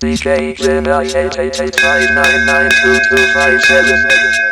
DJ Jedi 88859922577.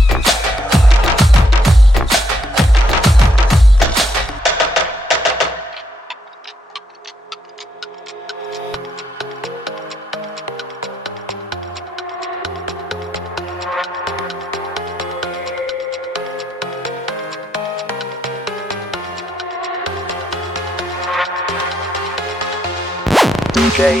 J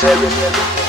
J.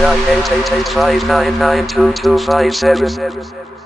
nine eight eight eight five nine nine two two five seven.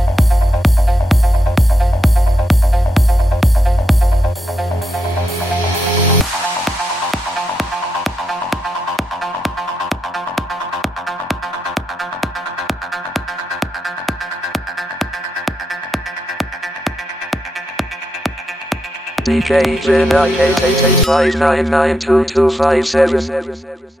BKJNIK885992257.